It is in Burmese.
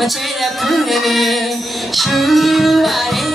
မချဲတဲ့ဘူးလေရှူရရ